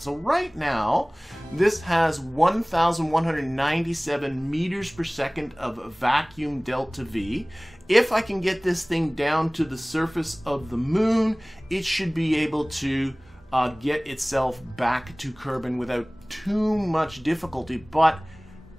So right now, this has 1,197 meters per second of vacuum delta V. If I can get this thing down to the surface of the moon, it should be able to uh, get itself back to Kerbin without too much difficulty, but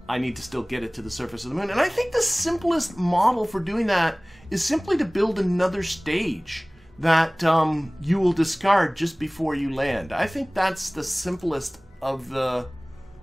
I need to still get it to the surface of the moon. And I think the simplest model for doing that is simply to build another stage that um, you will discard just before you land. I think that's the simplest of the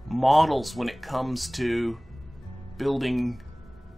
models when it comes to building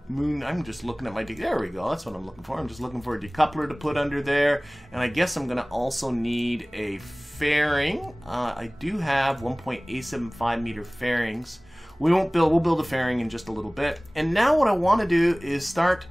moon. I'm just looking at my. There we go. That's what I'm looking for. I'm just looking for a decoupler to put under there, and I guess I'm to also need a fairing. Uh, I do have 1.875 meter fairings. We won't build. We'll build a fairing in just a little bit. And now what I want to do is start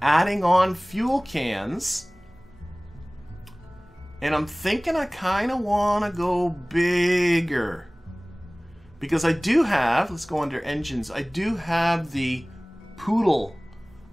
adding on fuel cans and I'm thinking I kind of want to go bigger. Because I do have, let's go under engines, I do have the Poodle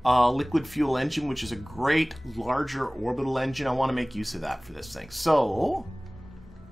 uh, liquid fuel engine, which is a great larger orbital engine. I want to make use of that for this thing. So,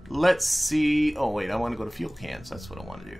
let's see. Oh, wait, I want to go to fuel cans. That's what I want to do.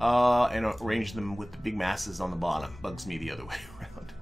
Uh, and arrange them with the big masses on the bottom. Bugs me the other way around.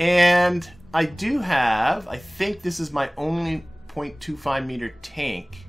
And I do have, I think this is my only 0.25 meter tank.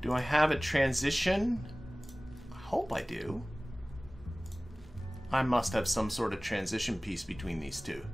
Do I have a transition? I hope I do. I must have some sort of transition piece between these two.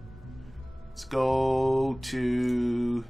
Let's go to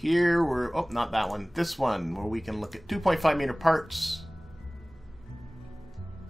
here we're oh not that one this one where we can look at 2.5 meter parts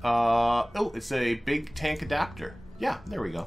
uh oh it's a big tank adapter yeah there we go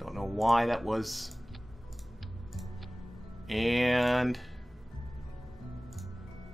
don't know why that was and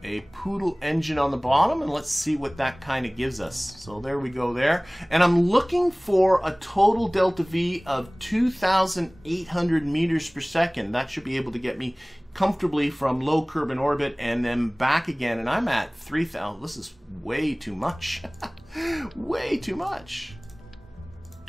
a Poodle engine on the bottom, and let's see what that kind of gives us. So there we go there. And I'm looking for a total delta V of 2,800 meters per second. That should be able to get me comfortably from low Kerbin orbit and then back again. And I'm at 3,000. This is way too much. way too much.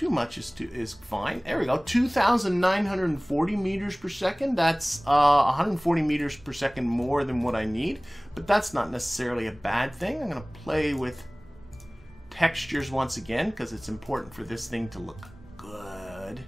Too much is too, is fine. There we go. 2,940 meters per second. That's uh, 140 meters per second more than what I need. But that's not necessarily a bad thing. I'm going to play with textures once again because it's important for this thing to look good.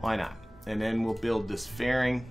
Why not? And then we'll build this fairing.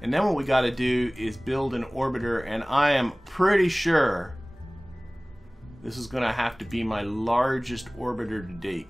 And then what we got to do is build an orbiter. And I am pretty sure this is going to have to be my largest orbiter to date.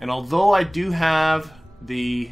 And although I do have the...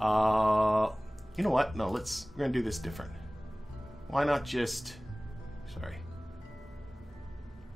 Uh, you know what? No, let's... We're going to do this different. Why not just... Sorry.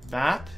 That.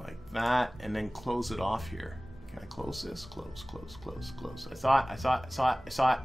Like that, and then close it off here. Can I close this? Close, close, close, close. I saw it, I saw it, I saw it, I saw it.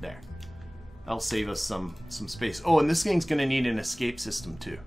There. That'll save us some, some space. Oh, and this thing's going to need an escape system, too.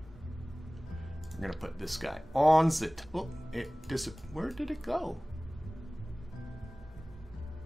We're going to put this guy on the... Oh, it dis Where did it go?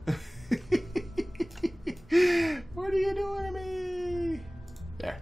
what are you doing to me? There.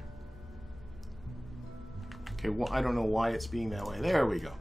Okay, well, I don't know why it's being that way. There we go.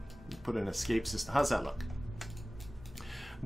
Put an escape system. How's that look?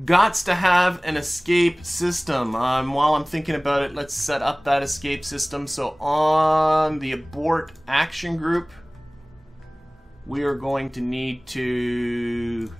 Gots to have an escape system. Um, while I'm thinking about it, let's set up that escape system. So on the abort action group, we are going to need to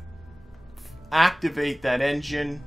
activate that engine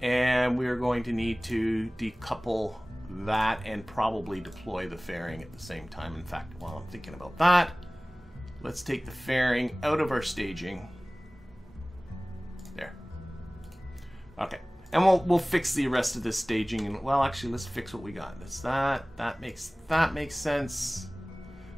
and we are going to need to decouple that and probably deploy the fairing at the same time. In fact, while I'm thinking about that, let's take the fairing out of our staging And we'll we'll fix the rest of this staging and well actually let's fix what we got. That's that. That makes that makes sense.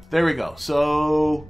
There we go. So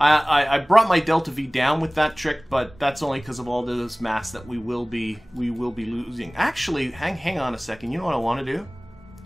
I, I, I brought my delta V down with that trick, but that's only because of all those mass that we will be we will be losing. Actually, hang hang on a second. You know what I want to do?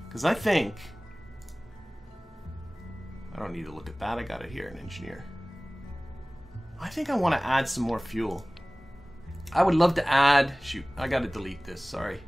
Because I think I don't need to look at that. I got it here, an engineer. I think I want to add some more fuel. I would love to add... Shoot, I got to delete this. Sorry.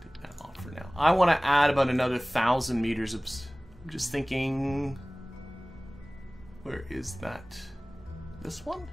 Take that off for now. I want to add about another 1,000 meters of... I'm just thinking... Where is that? This one?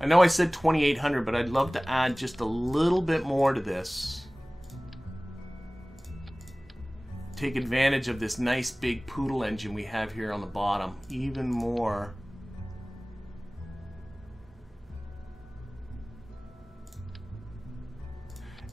I know I said 2800, but I'd love to add just a little bit more to this. Take advantage of this nice big poodle engine we have here on the bottom. Even more.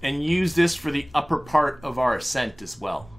And use this for the upper part of our ascent as well.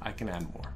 I can add more.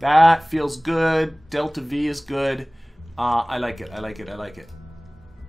That feels good. Delta V is good. Uh, I like it. I like it. I like it.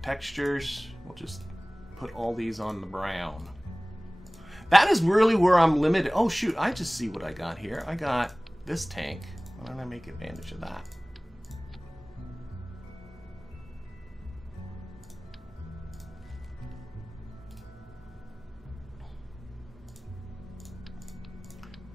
Textures. We'll just put all these on the brown. That is really where I'm limited. Oh, shoot. I just see what I got here. I got this tank. Why don't I make advantage of that?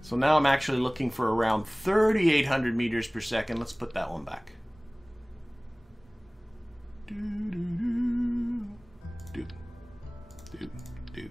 So now I'm actually looking for around 3,800 meters per second. Let's put that one back. Do, do, do.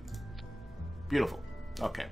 Beautiful. Okay.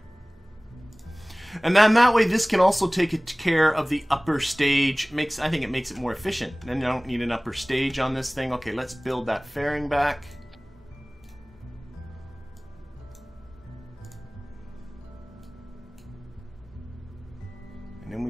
And then that way this can also take care of the upper stage. Makes I think it makes it more efficient. Then I don't need an upper stage on this thing. Okay, let's build that fairing back.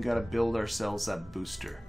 Got to build ourselves that booster.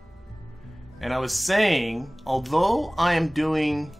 And I was saying, although I am doing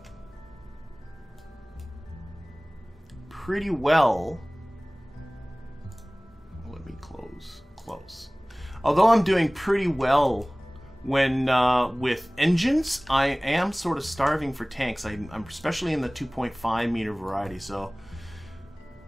pretty well, let me close, close. Although I'm doing pretty well when uh, with engines, I am sort of starving for tanks. I, am especially in the 2.5 meter variety. So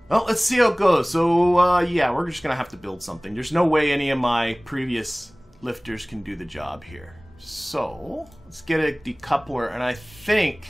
well, let's see how it goes. So, uh, yeah, we're just going to have to build something. There's no way any of my previous lifters can do the job here. So, let's get a decoupler, and I think,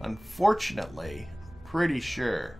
unfortunately, pretty sure.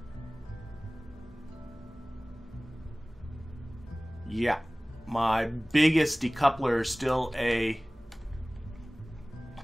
Yeah, my biggest decoupler is still a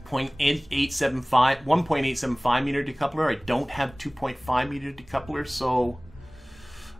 0.875, 1.875 meter decoupler. I don't have 2.5 meter decoupler, so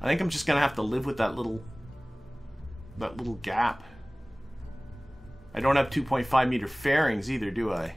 I think I'm just gonna have to live with that little that little gap. I don't have 2.5 meter fairings either, do I?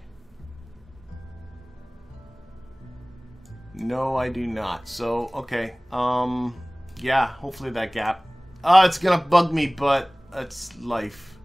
No, I do not. So, okay. Um, yeah, hopefully that gap. Oh, it's gonna bug me, but that's life.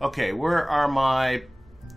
Okay, where are my...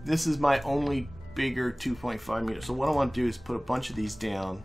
This is my only bigger 2.5 meter. So what I want to do is put a bunch of these down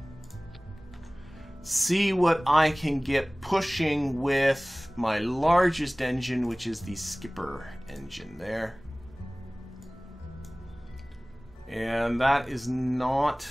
see what I can get pushing with my largest engine, which is the Skipper engine there. And that is not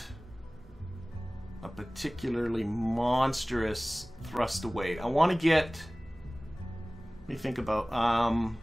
a particularly monstrous thrust to weight. I want to get, let me think about, um,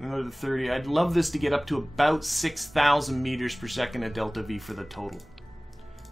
Another 30. I'd love this to get up to about 6,000 meters per second at delta V for the total.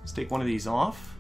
Let's take one of these off.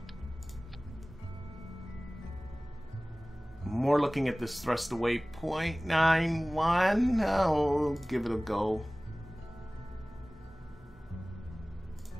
More looking at this thrust away 0.91. I'll give it a go.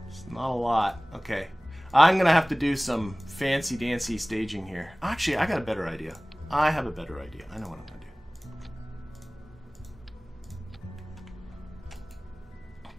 It's not a lot. Okay. I'm going to have to do some fancy dancy staging here. Actually, I got a better idea. I have a better idea. I know what I'm going to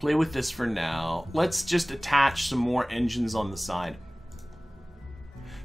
Play with this for now. Let's just attach some more engines on the side.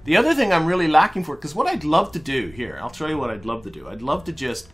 The other thing I'm really lacking for, because what I'd love to do, here, I'll show you what I'd love to do. I'd love to just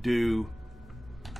do,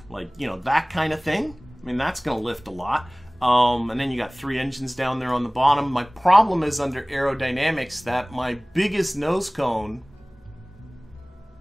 like, you know, that kind of thing. I mean, that's going to lift a lot. Um, and then you got three engines down there on the bottom. My problem is under aerodynamics that my biggest nose cone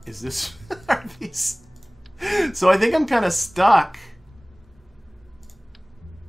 is this. So I think I'm kind of stuck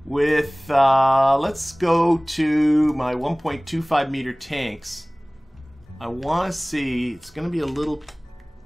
with, uh, let's go to my 1.25 meter tanks. I want to see, it's going to be a little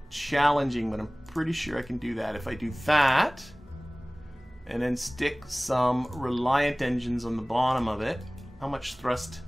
challenging, but I'm pretty sure I can do that. If I do that, and then stick some Reliant engines on the bottom of it, how much thrust,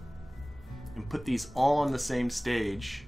and put these all on the same stage.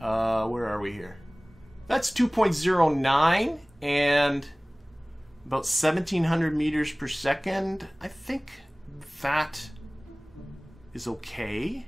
Uh, where are we here? That's 2.09, and about 1700 meters per second. I think that is okay.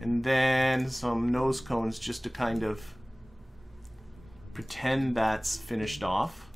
And then some nose cones just to kind of pretend that's finished off.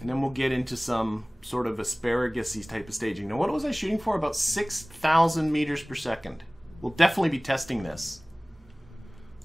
And then we'll get into some sort of asparagus type of staging. Now, what was I shooting for? About 6,000 meters per second. We'll definitely be testing this.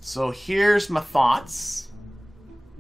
So here's my thoughts.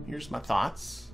Here's my thoughts.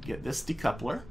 Get this decoupler.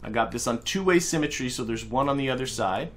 I got this on two-way symmetry, so there's one on the other side.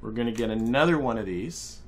We're going to get another one of these.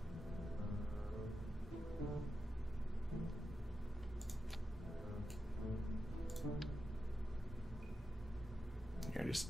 Here, just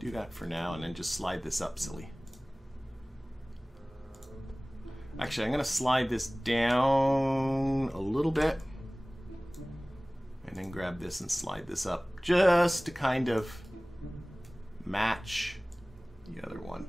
do that for now and then just slide this up silly. Actually, I'm going to slide this down a little bit. And then grab this and slide this up just to kind of match the other one.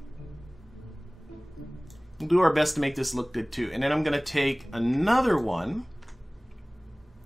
We'll do our best to make this look good too. And then I'm going to take another one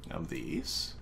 of these.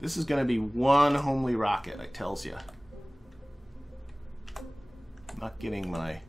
This is going to be one homely rocket, I tells you. Not getting my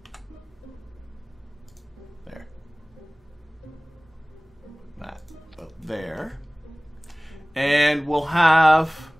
there. And we'll have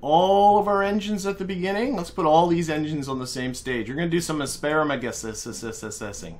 all of our engines at the beginning. Let's put all these engines on the same stage. We're going to do some assessing.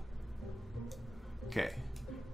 Okay.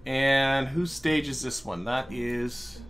And whose stage is this one? That is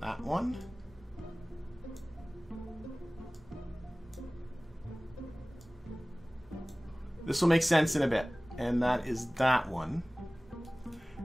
that one. This will make sense in a bit. And that is that one.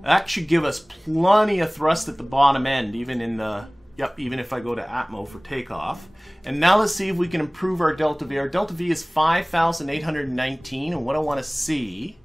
That should give us plenty of thrust at the bottom end, even in the, yep, even if I go to Atmo for takeoff. And now let's see if we can improve our delta V. Our delta V is 5,819, and what I want to see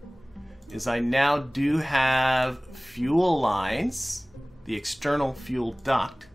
is I now do have fuel lines, the external fuel duct.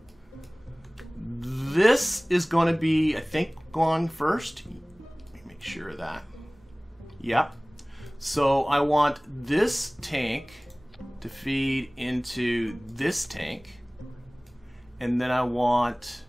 This is going to be, I think, gone first. Make sure of that. Yep. So I want this tank to feed into this tank. And then I want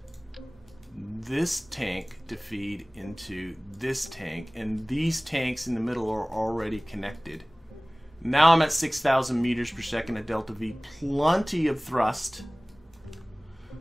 this tank to feed into this tank. And these tanks in the middle are already connected. Now I'm at 6,000 meters per second at delta V. Plenty of thrust.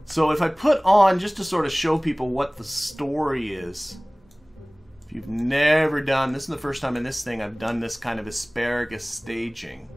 So if I put on, just to sort of show people what the story is, if you've never done, this is the first time in this thing I've done this kind of asparagus staging.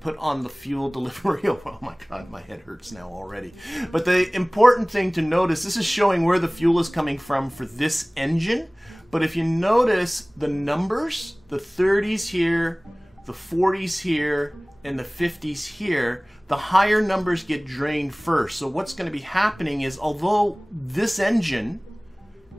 Put on the fuel delivery. Oh my god, my head hurts now already. But the important thing to notice, this is showing where the fuel is coming from for this engine. But if you notice the numbers, the 30s here, the 40s here, and the 50s here, the higher numbers get drained first. So what's going to be happening is although this engine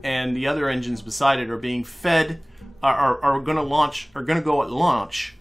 and the other engines beside it are being fed, are, are, are going to launch, are going to go at launch,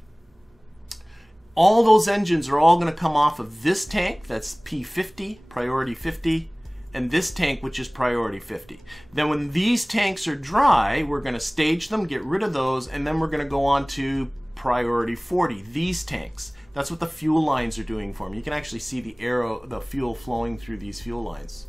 all those engines are all going to come off of this tank, that's P50, priority 50, and this tank, which is priority 50. Then when these tanks are dry, we're going to stage them, get rid of those, and then we're going to go on to priority 40, these tanks. That's what the fuel lines are doing for me. You can actually see the arrow, the fuel flowing through these fuel lines.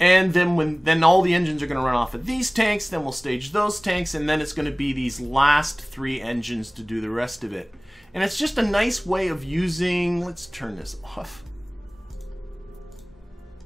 And then when then all the engines are going to run off of these tanks, then we'll stage those tanks, and then it's going to be these last three engines to do the rest of it. And it's just a nice way of using, let's turn this off.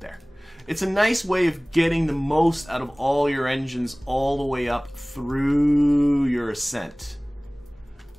There. It's a nice way of getting the most out of all your engines all the way up through your ascent.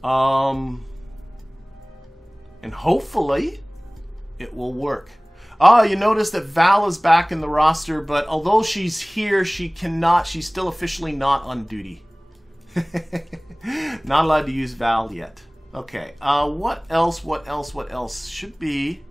Um, and hopefully it will work. Ah, you notice that Val is back in the roster, but although she's here, she cannot, she's still officially not on duty. not allowed to use Val yet. Okay, uh, what else, what else, what else? Should be...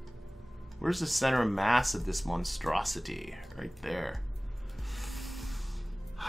Where's the center of mass of this monstrosity? Right there.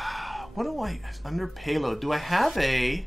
What do I... Under payload, do I have a...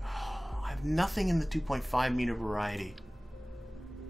I have nothing in the 2.5 meter variety.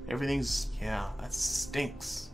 Everything's... Yeah, that stinks.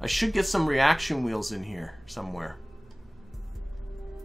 I should get some reaction wheels in here somewhere.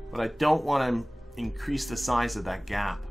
But I don't want to increase the size of that gap.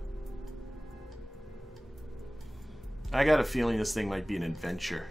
I got a feeling this thing might be an adventure.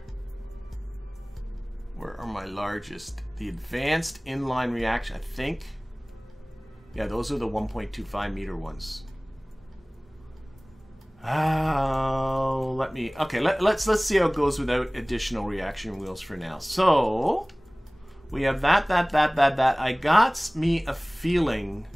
Where are my largest? The advanced inline reaction, I think. Yeah, those are the 1.25 meter ones. Oh, let me. Okay, let, let's let's see how it goes without additional reaction wheels for now. So we have that, that, that, that, that. I got me a feeling.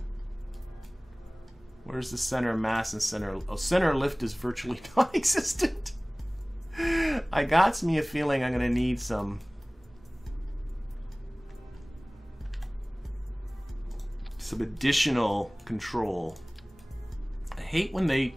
Where's the center mass and center? Oh, center lift is virtually non-existent. I got me a feeling I'm gonna need some. Some additional control. I hate when they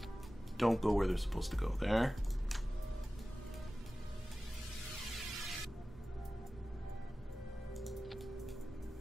don't go where they're supposed to go. There.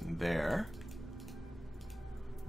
there.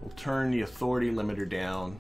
We'll turn the authority limiter down.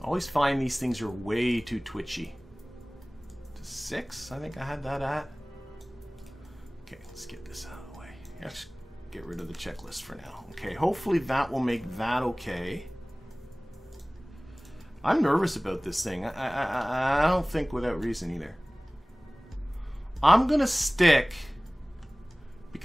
Always find these things are way too twitchy. To six, I think I had that at. Okay, let's get this out of the way. Let's get rid of the checklist for now. Okay, hopefully that will make that okay. I'm nervous about this thing. I, I, I don't think without reason either. I'm gonna stick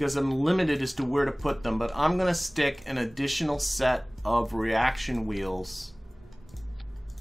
because I'm limited as to where to put them, but I'm gonna stick an additional set of reaction wheels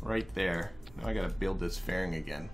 right there. Now I gotta build this fairing again.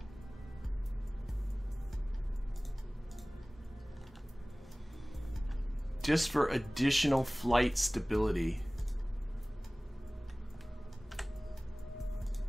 Just for additional flight stability.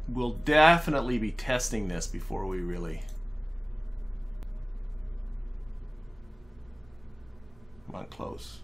We'll definitely be testing this before we really... On, close.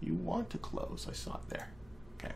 You want to close. I saw it there. Okay.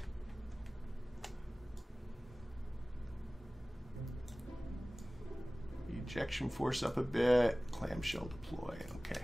Ejection force up a bit. Clamshell deploy. Okay.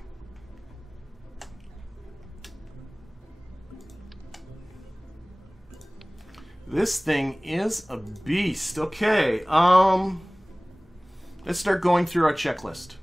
This thing is a beast. Okay, um, let's start going through our checklist.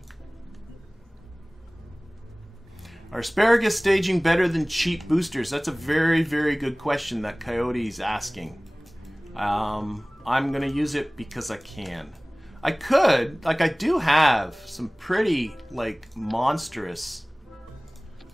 Are asparagus staging better than cheap boosters? That's a very, very good question that Coyote is asking. Um, I'm going to use it because I can. I could, like I do have some pretty, like, monstrous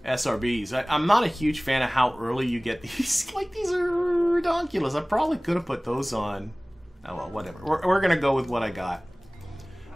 SRBs. I, am not a huge fan of how early you get these. like, these are ridiculous. I probably could have put those on. Oh, well, whatever. We're, we're going to go with what I got.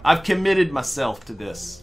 I've committed myself to this.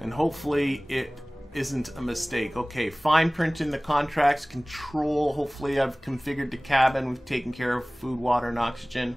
And hopefully it isn't a mistake. Okay, fine print in the contracts, control. Hopefully I've configured the cabin. We've taken care of food, water, and oxygen.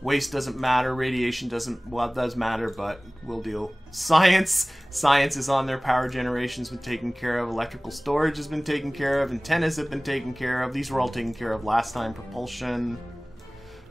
Waste doesn't matter. Radiation doesn't, well, it does matter, but we'll deal. Science. Science is on their power generation's been taken care of. Electrical storage has been taken care of. Antennas have been taken care of. These were all taken care of last time. Propulsion.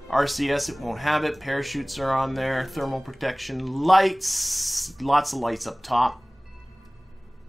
RCS, it won't have it. Parachutes are on there. Thermal protection. Lights. Lots of lights up top.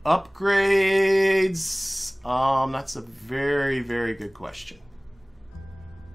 Upgrades. Um, that's a very, very good question.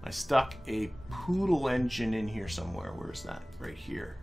I stuck a Poodle engine in here somewhere. Where's that? Right here.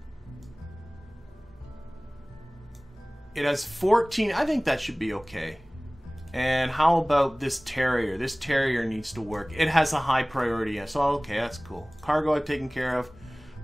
It has 14. I think that should be okay. And how about this Terrier? This Terrier needs to work. It has a high priority. So, okay, that's cool. Cargo I've taken care of.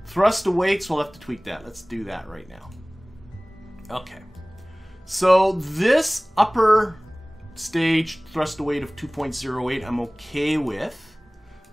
Thrust awaits. We'll have to tweak that. Let's do that right now. Okay. So this upper stage thrust weight of 2.08 I'm okay with.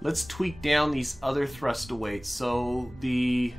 Let's tweak down these other thrust weights. So the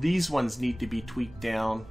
these ones need to be tweaked down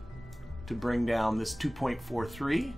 to bring down this 2.43.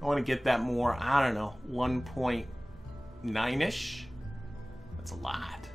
I want to get that more, I don't know, 1.9-ish. That's a lot.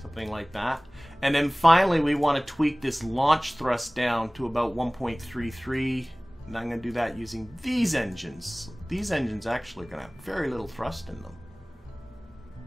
Something like that. And then finally, we want to tweak this launch thrust down to about 1.33. And I'm going to do that using these engines. These engines actually going to have very little thrust in them.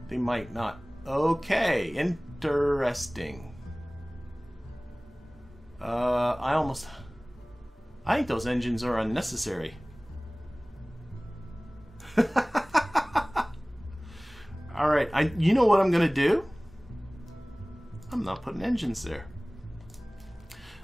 They might not. Okay, interesting. Uh, I almost... I think those engines are unnecessary. Alright, I. you know what I'm going to do? I'm not putting engines there.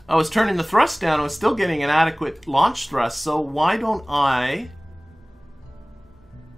I was turning the thrust down, I was still getting an adequate launch thrust, so why don't I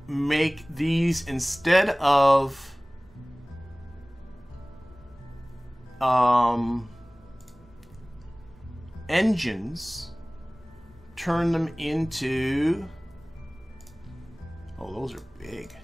make these instead of um, engines, turn them into... Oh, those are big.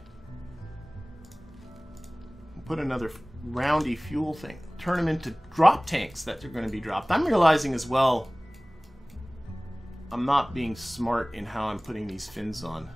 Put another roundy fuel thing. Turn them into drop tanks that are going to be dropped. I'm realizing as well, I'm not being smart in how I'm putting these fins on.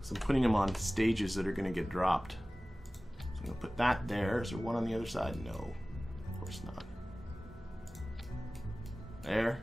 So I'm putting them on stages that are going to get dropped. So I'm going to put that there. Is there one on the other side? No, of course not. There.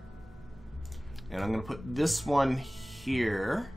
And I'm going to put this one here.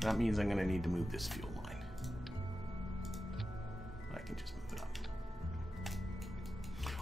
That means I'm going to need to move this fuel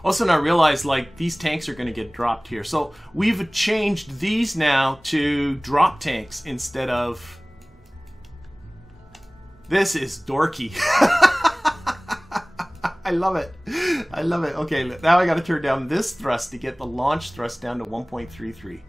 All of a sudden I realized like these tanks are going to get dropped here. So we've changed these now to drop tanks instead of... This is dorky. I love it. I love it. Okay, now I got to turn down this thrust to get the launch thrust down to 1.33.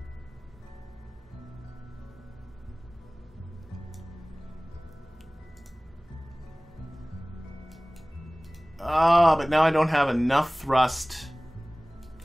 Ah, but now I don't have enough thrust.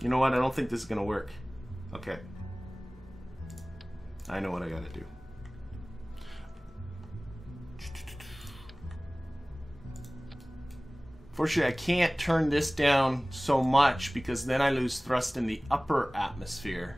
You know what? I don't think this is going to work. Okay. I know what I got to do. Fortunately, I can't turn this down so much because then I lose thrust in the upper atmosphere.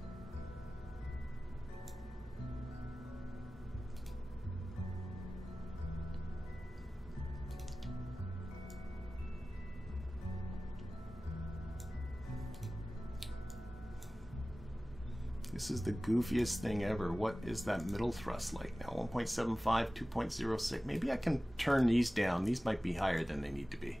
Goofiest thing ever. What is that middle thrust like now? 1.75, 2.06. Maybe I can turn these down. These might be higher than they need to be.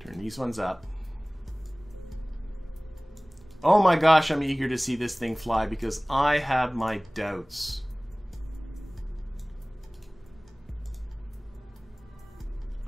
Turn these ones up. Oh my gosh, I'm eager to see this thing fly because I have my doubts.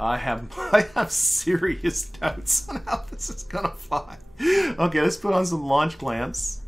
I have I have serious doubts on how this is gonna fly. Okay, let's put on some launch clamps.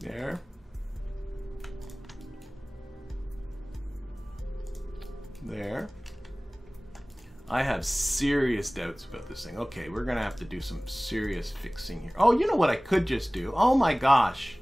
There. There. I have serious doubts about this thing. Okay, we're gonna have to do some serious fixing here. Oh, you know what I could just do? Oh my gosh.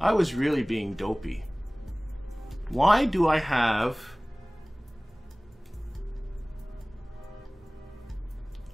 I was really being dopey. Why do I have...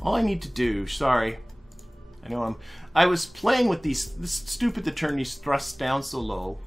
All I need to do, sorry, I know I'm... I was playing with these, this stupid to turn these thrusts down so low.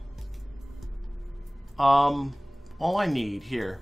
Um, all I need here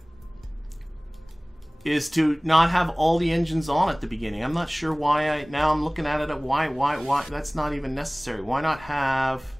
is to not have all the engines on at the beginning. I'm not sure why I, now I'm looking at it, why, why, why, that's not even necessary. Why not have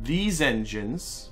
these engines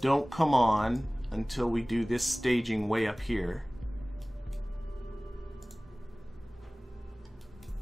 don't come on until we do this staging way up here.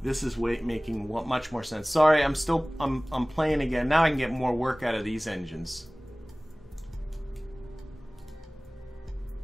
This is way, making what much more sense. Sorry, I'm still I'm I'm playing again. Now I can get more work out of these engines.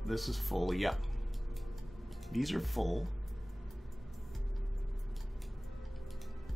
This is full, yep. These are full.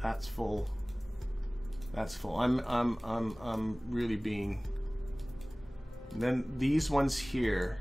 That's full. That's full. I'm I'm I'm I'm really being and then these ones here.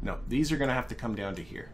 No, these are going to have to come down to here.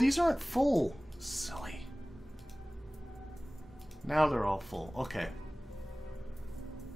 These aren't full. Silly. Now they're all full. Okay.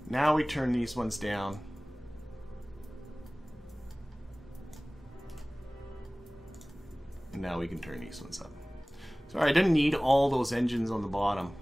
Now we turn these ones down. And now we can turn these ones up. Sorry, I didn't need all those engines on the bottom.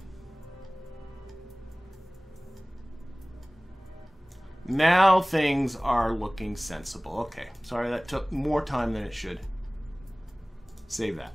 Now things are looking sensible. Okay, sorry that took more time than it should. Save that.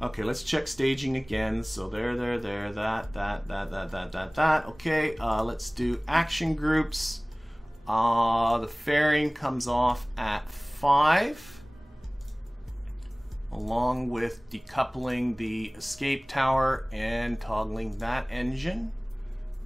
Okay, let's check staging again. So there, there, there, that, that, that, that, that, that, that. Okay, uh, let's do action groups. Uh, the fairing comes off at 5, along with decoupling the escape tower and toggling that engine.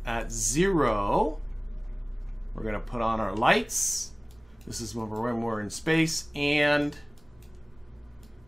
At 0, we're going to put on our lights. This is when we're, we're in space, and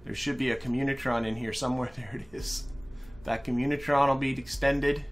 there should be a Communotron in here somewhere. There it is. That Communotron will be extended.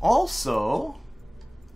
Also,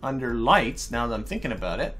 under lights, now that I'm thinking about it,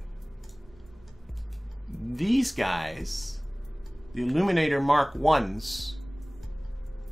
these guys, the Illuminator Mark 1s,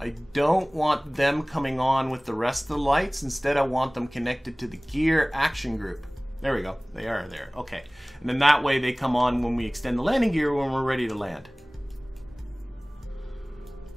I don't want them coming on with the rest of the lights. Instead, I want them connected to the gear action group. There we go. They are there. Okay. And then that way they come on when we extend the landing gear when we're ready to land.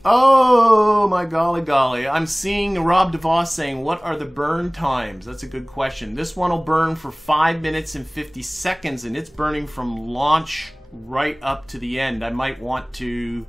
Oh my golly golly. I'm seeing Rob DeVos saying, what are the burn times? That's a good question. This one will burn for 5 minutes and 50 seconds and it's burning from launch right up to the end. I might want to...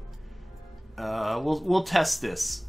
Uh, we'll, we'll test this.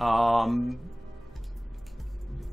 Um,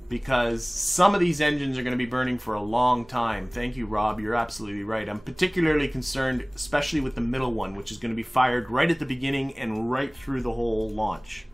because some of these engines are going to be burning for a long time. Thank you, Rob. You're absolutely right. I'm particularly concerned, especially with the middle one, which is going to be fired right at the beginning and right through the whole launch.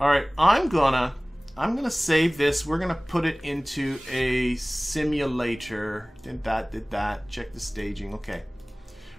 All right, I'm gonna I'm gonna save this. We're gonna put it into a simulator. Did that? Did that? Check the staging. Okay.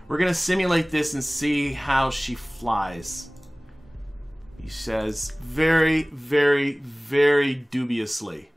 We're gonna simulate this and see how she flies. He says very, very, very dubiously.